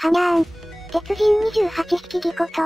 はにゃーん。鉄人28匹ぎこと。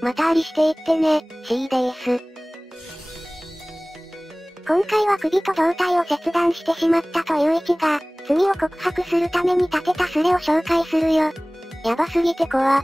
またありしていってね、C でーす。今回は首と胴体を切断してしまったという一が、罪を告白するために立てたスレを紹介するよ。やばすぎて怖。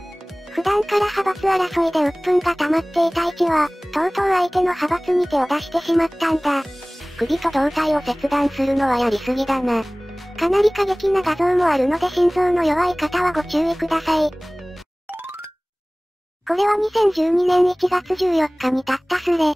普段から派閥争いで鬱憤が溜まっていた一は、とうとう相手の派閥に手を出してしまったんだ。首と胴体を切断するのはやりすぎだな。かなり過激な画像もあるので心臓の弱い方はご注意ください。これは2012年1月14日に立ったスレ。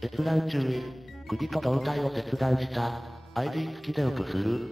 閲覧注意。首と胴体を切断した。ID 付きでオプする。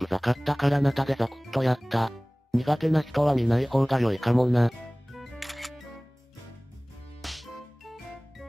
うざかったからナタでザクッとやった。苦手な人は見ない方が良いかもな。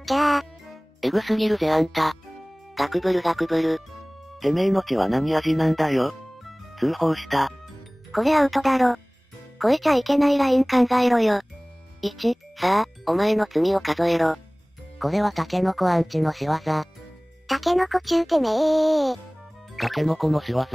じゃあ。エグすぎるぜあんた。ガクブルガクブル。てめえの血は何味なんだよ。通報した。これアウトだろ。超えちゃいけないライン考えろよ。1、さあ、お前の罪を数えろ。これはタケノコアンチの仕業。タケノコ中てめえタケノコの仕業。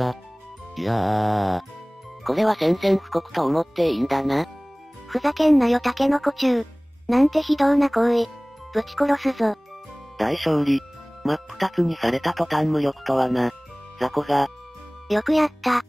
いやー。これは宣戦布告と思っていいんだな。ふざけんなよタケノコ中。なんて非道な行為。ぶち殺すぞ。大勝利。真っ二つにされた途端無力とはな。雑魚が。よくやった。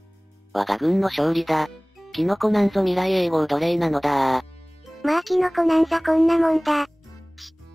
我が軍の勝利だ。キノコなんぞ未来永劫奴隷なのだまあキノコなんざこんなもんだ。しっ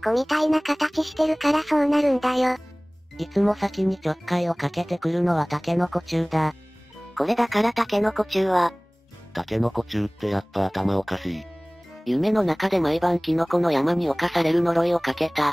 こみたいな形してるからそうなるんだよ。いつも先にちょっかいをかけてくるのはタケノコ中だ。これだからタケノコ中は。タケノコ中ってやっぱ頭おかしい。夢の中で毎晩キノコの山に侵される呪いをかけた。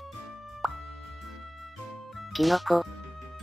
キノコ。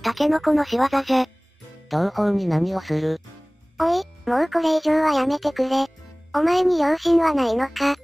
タケノコの仕業じゃ。同胞に何をする？おい、もうこれ以上はやめてくれ。お前に良心はないのか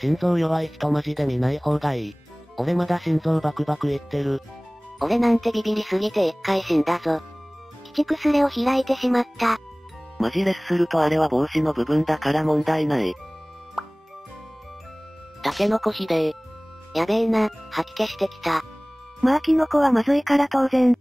心臓弱い人マジで見ない方がいい。俺まだ心臓バクバク言ってる。俺なんてビビりすぎて一回死んだぞ。鬼畜スレを開いてしまった。マジレスするとあれは帽子の部分だから問題ない。タケノコひでえ。やべえな、吐き気してきた。まあキノコはまずいから当然。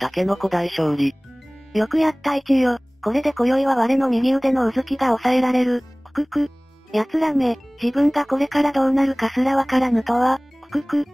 タケノコ大勝利。よくやった一よ。これで今宵は我の右腕のうずきが抑えられる。くくく。奴らめ、自分がこれからどうなるかすらわからぬとは、くくく。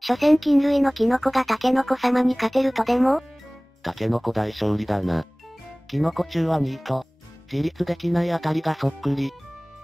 所詮菌類のキノコがタケノコ様に勝てるとでも？タケノコ大勝利だな。キノコ中は2位と、自立できないあたりがそっくり。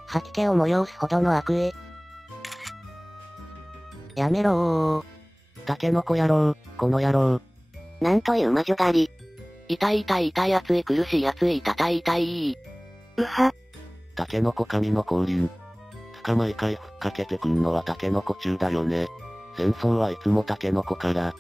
吐き気を催すほどの悪意。やめろー。タケノコ野郎、この野郎。なんという魔女狩り。痛い痛い痛い熱い苦しい熱い痛い痛い。うは。タケノコ神の降臨。つか毎回ふっかけてくんのはタケノコ中だよね。戦争はいつもタケノコから。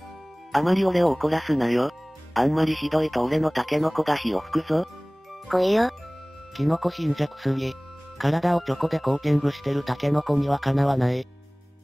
あまり俺を怒らすなよ。あんまりひどいと俺のタケノコが火を吹くぞ。来いよ。キノコ貧弱すぎ。体をチョコでコーティングしてるタケノコにはかなわない。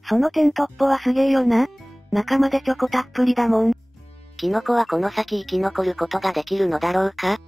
その点突破はすげえよな。中までチョコたっぷりだもん。キノコはこの先生き残ることができるのだろうか？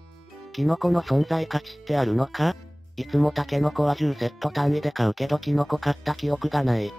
キノコの存在価値ってあるのか？いつもタケノコは10セット単位で買うけどキノコ買った記憶がない。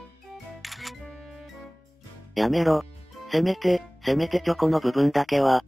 やめろ。せめて、せめてチョコの部分だけは。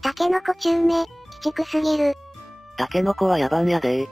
タケノコ中目、鬼畜すぎる。タケノコは野蛮やで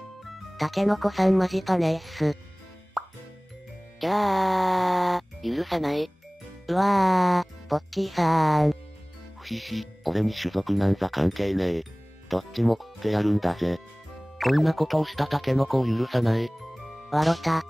タケノコさんマジかねーっす。じゃあ、許さない？うわー、ポッキーさーん。ふひひ、俺に種族なんざ関係ねえ。どっちも食ってやるんだぜ。こんなことをしたタケノコを許さない。ワロタ。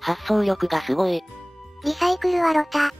発想力がすごい。リサイクルワロタ。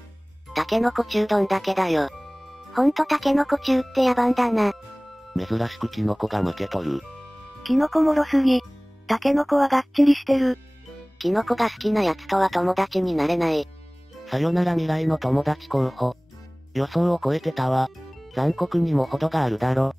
タケノコ中丼だけだよ。ほんとタケノコ中って野蛮だな。珍しくキノコが負けとる。キノコもろすぎ。タケノコはがっちりしてる。キノコが好きな奴とは友達になれない。さよなら未来の友達候補。予想を超えてたわ。残酷にも程があるだろ。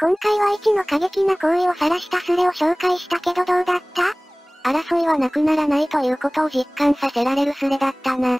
今回は一の過激な行為を晒したスレを紹介したけどどうだった？争いはなくならないということを実感させられるスレだったな。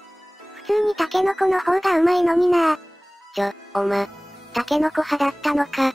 普通にタケノコの方がうまいのになちょ、おま、タケノコ派だったのか。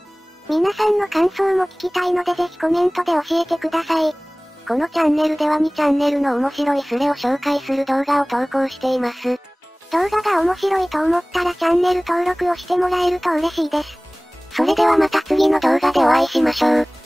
皆さんの感想も聞きたいのでぜひコメントで教えてください。このチャンネルでは2チャンネルの面白いスレを紹介する動画を投稿しています。動画が面白いと思ったらチャンネル登録をしてもらえると嬉しいです。それではまた次の動画でお会いしましょう。